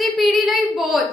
ਦੀ ਪੀੜ੍ਹੀ ਲਈ ਬੋਝ।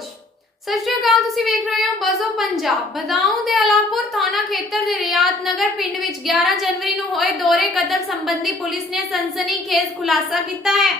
ਸਤਿ ਸ਼੍ਰੀ ਅਕਾਲ, ਤੁਸੀਂ ਵੇਖ ਰਹੇ ਹੋ ਬਜ਼ੋ ਪੰਜਾਬ। ਬਦਾਊਂ ਦੇ ਅਲਾਪੁਰ ਥਾਣਾ ਖੇਤਰ ਦੇ ਰਿਆਤ ਨਗਰ ਪਿੰਡ ਵਿੱਚ 11 ਜਨਵਰੀ ਨੂੰ ਹੋਏ ਦੋਹਰੇ ਕਤਲ ਸੰਬੰਧੀ ਪੁਲਿਸ ਨੇ ਸਨਸਨੀਖੇਜ਼ ਖੁਲਾਸਾ ਕੀਤਾ ਹੈ।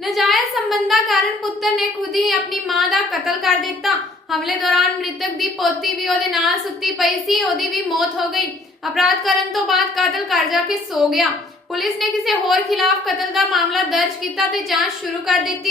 ਨਜਾਇਜ਼ ਸੰਬੰਧਾਂ ਕਾਰਨ ਪੁੱਤਰ ਨੇ ਖੁਦ ਹੀ ਆਪਣੀ ਮਾਂ ਦਾ ਕਤਲ ਕਰ ਦਿੱਤਾ। ਹਮਲੇ ਦੌਰਾਨ ਮ੍ਰਿਤਕ ਦੀ ਪੋਤੀ ਵੀ ਉਹਦੇ ਨਾਲ ਸੁੱਤੀ ਪਈ ਸੀ, ਉਹਦੀ ਵੀ ਮੌਤ ਹੋ ਗਈ। ਅਪਰਾਧ ਕਰਨ ਤੋਂ ਬਾਅਦ ਕਾਤਲ ਘਰ ਜਾ ਕੇ ਸੋ ਗਿਆ। ਪੁਲਿਸ ਨੇ ਕਿਸੇ ਹੋਰ ਖਿਲਾਫ ਕਤਲ ਦਾ ਮਾਮਲਾ ਦਰਜ ਕੀਤਾ ਤੇ ਜਾਂਚ ਸ਼ੁਰੂ ਕਰ ਦਿੱਤੀ।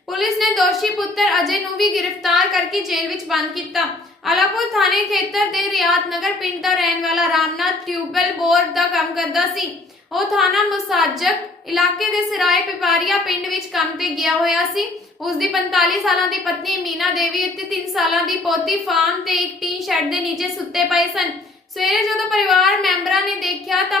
ਪੁਲਿਸ ਨੇ ਦੋਸ਼ੀ ਪੁੱਤਰ ਅਜੇ ਨੂੰ ਵੀ ਗ੍ਰਿਫਤਾਰ ਕਰਕੇ ਜੇਲ੍ਹ ਵਿੱਚ ਬੰਦ ਕੀਤਾ। ਅਲਾਪੁਰ ਥਾਣੇ ਖੇਤਰ ਦੇ ਰਿਆਤ ਨਗਰ ਪਿੰਡ ਦਾ ਰਹਿਣ ਵਾਲਾ ਰਾਮਨਾਥ ਟਿਊਬਵੈਲ ਬੋਰ ਦਾ ਕੰਮ ਕਰਦਾ ਸੀ। ਉਹ ਥਾਣਾ ਮੁਸਾਜਕ ਇਲਾਕੇ ਦੇ ਸਿਰਾਏ ਪਿਪਾਰੀਆ ਪਿੰਡ ਵਿੱਚ ਕੰਮ ਤੇ ਗਿਆ ਹੋਇਆ ਸੀ। ਉਸ ਦੀ 45 ਸਾਲਾਂ ਦੀ ਪਤਨੀ ਮੀਨਾ ਦੇਵੀ ਅਤੇ 3 ਸਾਲਾਂ ਦੀ ਪੋਤੀ ਫਾਰਮ ਤੇ ਇੱਕ ਟੀਨ ਸ਼ੈੱਡ ਦੇ ਨੀਚੇ ਸੁੱਤੇ ਪਏ ਸਨ। ਸਵੇਰੇ ਜਦੋਂ ਪਰਿਵਾਰ ਮੈਂਬਰਾਂ ਨੇ ਦੇਖਿਆ ਤਾਂ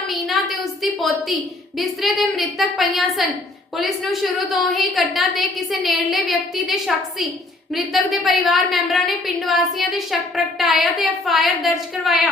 ਮੀਨਾ ਤੇ ਉਸ ਦੀ ਪੋਤੀ ਬਿਸਤਰੇ ਤੇ ਮ੍ਰਿਤਕ ਪਈਆਂ ਸਨ। ਪੁਲਿਸ ਨੂੰ ਸ਼ੁਰੂ ਤੋਂ ਹੀ ਘਟਨਾ ਤੇ ਕਿਸੇ ਨੇੜਲੇ ਵਿਅਕਤੀ ਦੇ ਸ਼ੱਕ ਸੀ ਮ੍ਰਿਤਕ ਦੇ ਪਰਿਵਾਰ ਮੈਂਬਰਾਂ ਨੇ ਪਿੰਡ ਵਾਸੀਆਂ ਦੇ ਸ਼ੱਕ ਪ੍ਰਗਟਾਇਆ ਤੇ ਐਫਆਈਆਰ ਦਰਜ ਕਰਵਾਇਆ।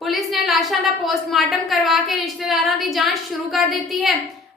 ਪੁਲਿਸ ਨੇ ਲਾਸ਼ਾਂ ਦਾ ਪੋਸਟਮਾਰਟਮ ਕਰਵਾ ਕੇ ਰਿਸ਼ਤੇਦਾਰਾਂ ਦੀ ਜਾਂਚ ਸ਼ੁਰੂ ਕਰ ਦਿੱਤੀ ਹੈ।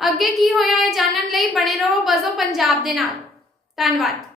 ਅੱਗੇ ਕੀ ਹੋਇਆ ਹੈ ਜਾਣਨ ਲਈ ਬਣੇ ਰਹੋ ਬਜ਼ੋ ਪੰਜਾਬ ਦੇ ਨਾਲ। ਧੰਨਵਾਦ।